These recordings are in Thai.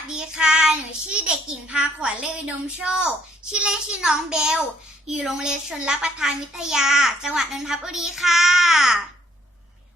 สดีค่ะ หนูชื่อเด็กหญิงพาขวัญเลขอุดมโชค ชื่อเล่นชื่อน้องเบล อยู่โรงเรียนชนรับประทานวิทยา จังหวัดนนทบุรีค่ะ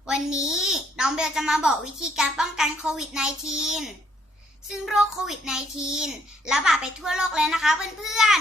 วันนี้น้องเบลจะมาบอกวิธีการป้องกันโควิด -19 ซึ่งโรคโควิด -19 ระบาดไปทั่วโลกแล้วนะคะเพื่อน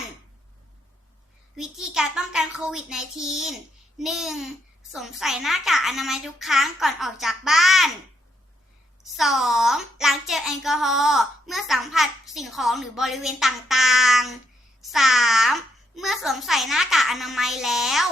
ๆ วิธีการป้องกันโควิด -19 1. สวมใส่หน้ากากอนามัยทุกครั้งก่อนออกจากบ้าน 2. กอฮอล์เมื่อสัมผัสสิ่งของหรือบริเวณต่างๆ 3. เมื่อสวมใส่หน้ากากอนามัยแล้ว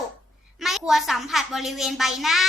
ไม่ควรสัมผัสบริเวณใบหน้า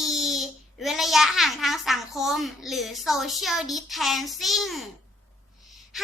4. เว้นระยะห่างทางสังคมหรือ social distancing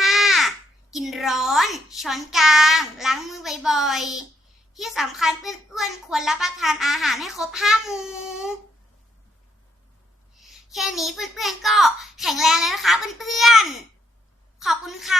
5. กินร้อน ช้อนกลาง ล้างมือบ่อยๆ ที่สำคัญเพื่อนๆควรรับประทานอาหารให้ครบ 5 หมู่แค่นี้เพื่อนๆก็ แข็งแรงเลยนะคะเพื่อนๆ ขอบคุณค่ะ